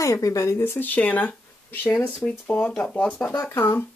Hi everybody, this is Shanna, shannasweetsblog.blogspot.com.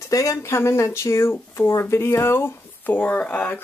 Today I'm coming at you for a video for uh.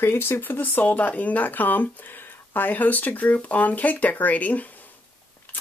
I host a group on cake decorating.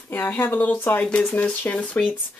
And I have a little side business, Shanna Sweets,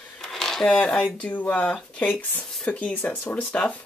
that I do uh, cakes, cookies, that sort of stuff.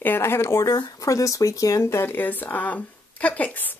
And I have an order for this weekend that is um, cupcakes.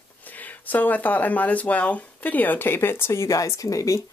So I thought I might as well videotape it so you guys can maybe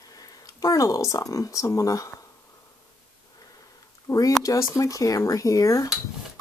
learn a little something. So I'm going to readjust my camera here.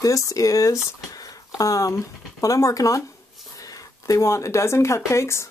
This is um, what I'm working on. They want a dozen cupcakes.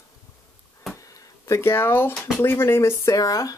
The gal, I believe her name is Sarah,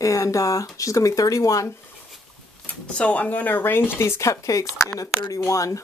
and uh, she's going to be 31. So I'm going to arrange these cupcakes in a 31.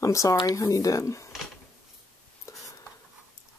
I'm sorry, I need to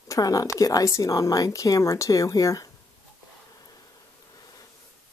try not to get icing on my camera too here.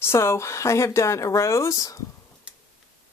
So I have done a rose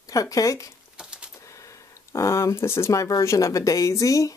cupcake. Um, this is my version of a daisy.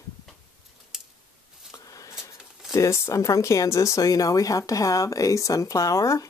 This, I'm from Kansas, so you know we have to have a sunflower.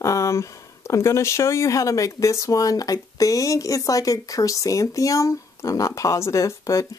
Um, I'm going to show you how to make this one. I think it's like a chrysanthemum. I'm not positive, but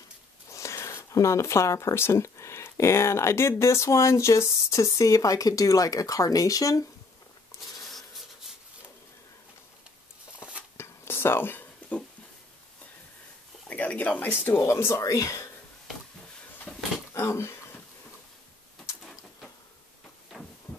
I'm not a flower person. And I did this one just to see if I could do like a carnation. So, I gotta get on my stool, I'm sorry. Um,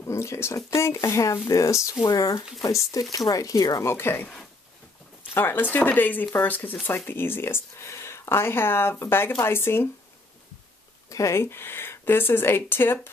okay, so I think I have this where if I stick to right here, I'm okay. Alright, let's do the daisy first because it's like the easiest. I have a bag of icing. Okay, this is a tip.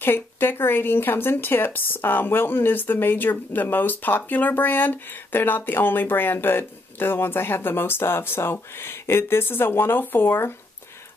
Cake decorating comes in tips. Um, Wilton is the major, the most popular brand. They're not the only brand, but they're the ones I have the most of. So it, this is a 104.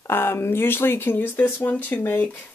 Um, usually you can use this one to make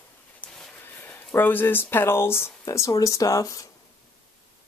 roses, petals, that sort of stuff.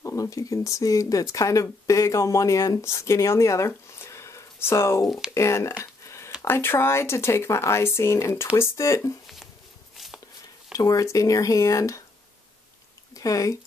I don't know if you can see that's kind of big on one end, skinny on the other. So, and I try to take my icing and twist it to where it's in your hand. Okay,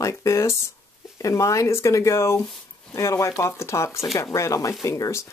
like this. And mine is going to go, I got to wipe off the top because I've got red on my fingers.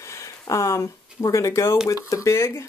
Um, we're going to go with the big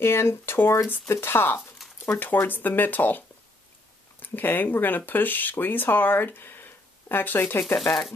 and towards the top or towards the middle. Okay, we're going to push, squeeze hard. Actually, take that back.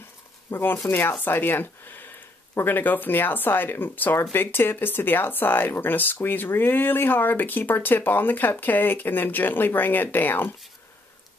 We're going from the outside in. We're going to go from the outside. So our big tip is to the outside. We're going to squeeze really hard, but keep our tip on the cupcake and then gently bring it down.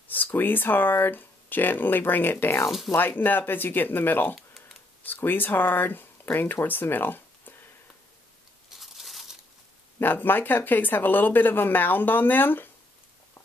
Squeeze hard, gently bring it down. Lighten up as you get in the middle. Squeeze hard, bring towards the middle. Now my cupcakes have a little bit of a mound on them.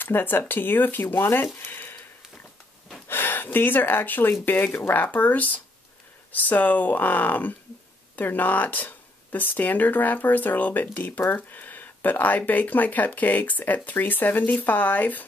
That's up to you if you want it. These are actually big wrappers. So um, they're not the standard wrappers. They're a little bit deeper. But I bake my cupcakes at 375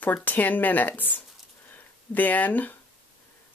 for 10 minutes. Then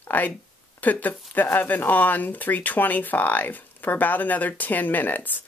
I put the, the oven on 325 for about another 10 minutes.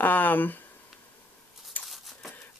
Um,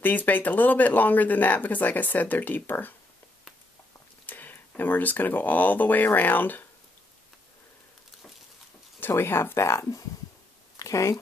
these baked a little bit longer than that because like I said they're deeper. And we're just going to go all the way around till we have that. Okay.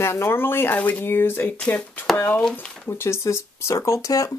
Now normally I would use a tip 12, which is this circle tip,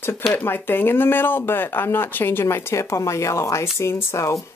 to put my thing in the middle, but I'm not changing my tip on my yellow icing, so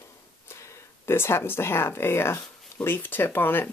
this happens to have a, a uh, leaf tip on it.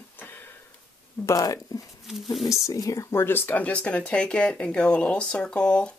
But let me see here. We're just I'm just going to take it and go a little circle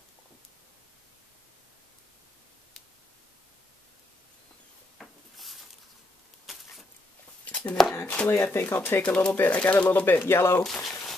And then actually I think I'll take a little bit, I got a little bit yellow.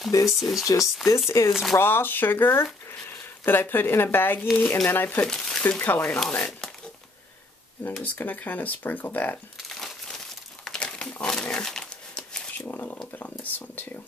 This is just, this is raw sugar that I put in a baggie and then I put food coloring on it. And I'm just going to kind of sprinkle that on there. Actually want a little bit on this one too.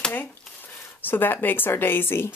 Okay, so that makes our daisy.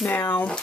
Now,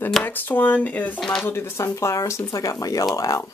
the next one is, might as well do the sunflower since I got my yellow out.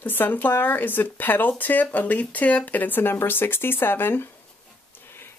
The sunflower is a petal tip, a leaf tip, and it's a number 67.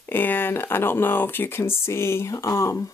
And I don't know if you can see, um,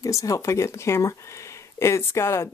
I guess it help if I get the camera. It's got a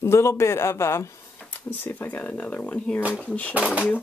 little bit of a, let's see if I got another one here I can show you.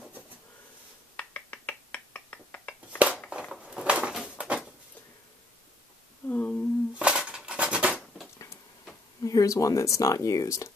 Here's one that's not used.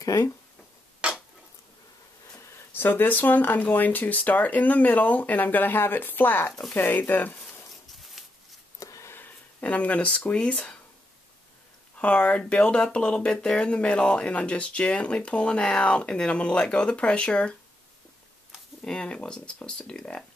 Okay. So this one I'm going to start in the middle and I'm going to have it flat, okay? The and I'm going to squeeze hard, build up a little bit there in the middle, and I'm just gently pulling out, and then I'm going to let go of the pressure. And it wasn't supposed to do that.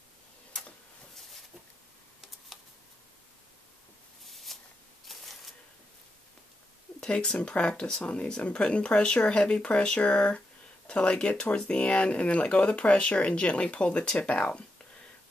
Take some practice on these. I'm putting pressure, heavy pressure, till I get towards the end, and then let go of the pressure and gently pull the tip out.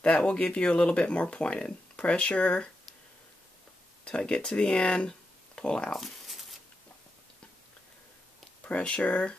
That will give you a little bit more pointed. Pressure, till I get to the end, pull out. Pressure.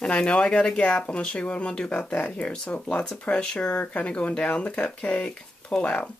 And I know I got a gap. I'm going to show you what I'm going to do about that here. So lots of pressure, kind of going down the cupcake, pull out.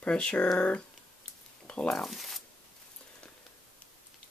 Pressure, pull out.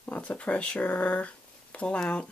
Lots of pressure, pull out.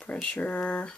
Pressure,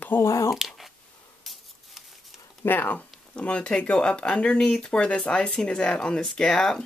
pull out. Now, I'm going to take go up underneath where this icing is at on this gap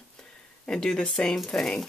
and do the same thing.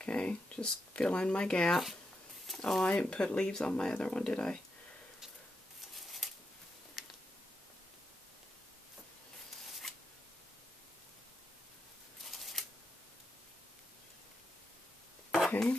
Okay, just fill in my gap. Oh, I didn't put leaves on my other one, did I? Okay.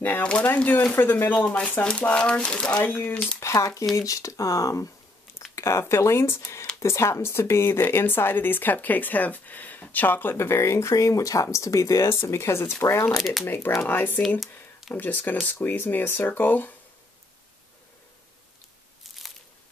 Now what I'm doing for the middle of my sunflowers is I use packaged um, uh, fillings. This happens to be the inside of these cupcakes have chocolate Bavarian cream, which happens to be this. And because it's brown, I didn't make brown icing. I'm just going to squeeze me a circle.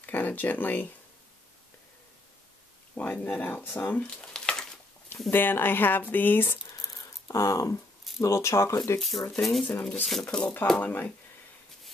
Kind of gently widen that out some. Then I have these um, little chocolate liqueur things and I'm just going to put a little pile in my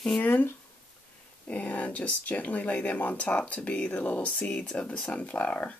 hand and just gently lay them on top to be the little seeds of the sunflower.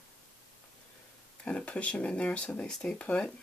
Kind of push them in there so they stay put.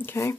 Okay,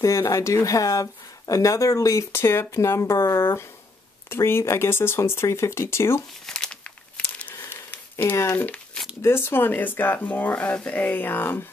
then I do have Another leaf tip, number three, I guess this one's 352. And this one has got more of a um,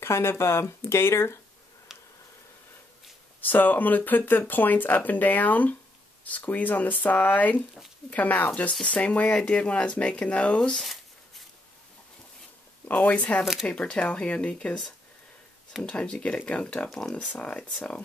kind of a gator. So I'm going to put the points up and down, squeeze on the side, come out just the same way I did when I was making those. Always have a paper towel handy because sometimes you get it gunked up on the side. So.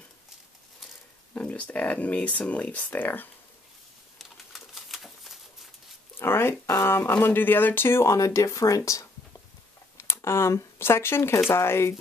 I'm just adding me some leaves there. Alright, um, I'm going to do the other two on a different um, section because I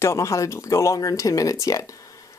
don't know how to go longer than 10 minutes yet.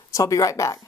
So I'll be right back.